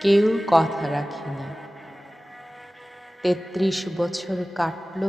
কেউ কথা রাখেনি। তেত্রিশ বছর কাটল,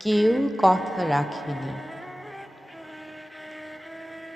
কেউ কথা রাখেনি।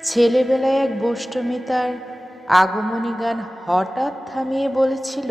ছেলেবেলায় এক গোষ্ঠমী তার আগমনী গান হঠাৎ থামিয়ে বলেছিল,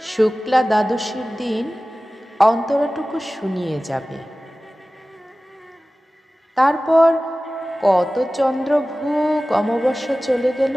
শুক্লা দ্বাদশীর দিন অন্তরাটুকু শুনিয়ে যাবে। তারপর কত চন্দ্রভূক অমাবস্যা চলে গেল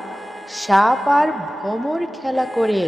সাপ আর ভ্রমর খেলা করে।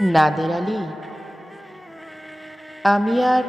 নাদের আলী, আমি আর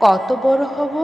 কত বড় হব?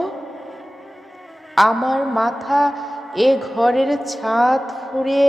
আমার মাথা এ ঘরের ছাদ ফুঁড়ে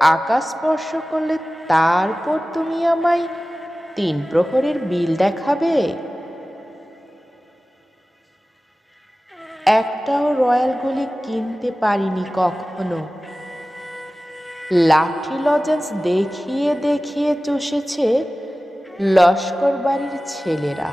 আকাশ স্পর্শ করলে তারপর তুমি আমায় তিন প্রহরের বিল দেখাবে? একটাও রয়্যালগুলি কিনতে পারিনি কখনো। লাঠি লজেন্স দেখিয়ে দেখিয়ে চষেছে লস্কর বাড়ির ছেলেরা।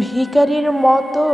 ভিকারির মতো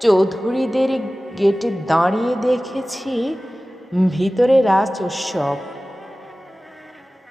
চৌধুরীদের গেটে দাঁড়িয়ে দেখেছি ভিতরে রাজ উৎসব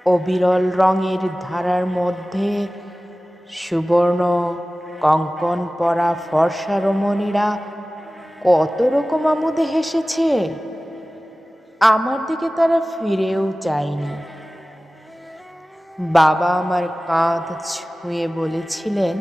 অবিরল রঙের ধারার মধ্যে সুবর্ণ কঙ্কন পরা ফর্সা রমণীরা কত রকম আমোদে হেসেছে। আমার দিকে তারা ফিরেও যায়নি। বাবা আমার কাঁধ ছুঁয়ে বলেছিলেন,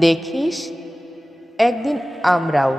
দেখিস, একদিন আমরাও।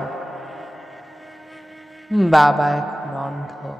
বাবা এখন অন্ধ।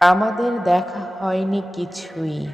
আমাদের দেখা হয়নি কিছুই।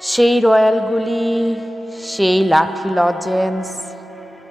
সেই রয়্যালগুলি, সেই লাঠি লজেন্স,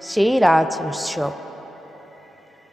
সেই রাজ উৎসব।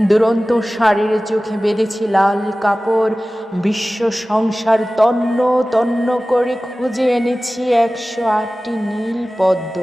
দুরন্ত শাড়ির চোখে বেঁধেছি লাল কাপড়। বিশ্ব সংসার তন্ন তন্ন করে খুঁজে এনেছি একশো আটটি নীল পদ্ম।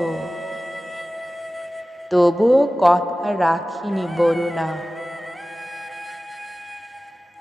তবুও কথা রাখিনি বরুণা।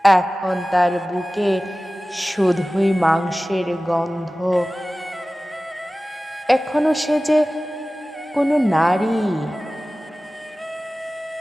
এখন তার বুকে শুধুই মাংসের গন্ধ। এখনও সে যে কোনো নারী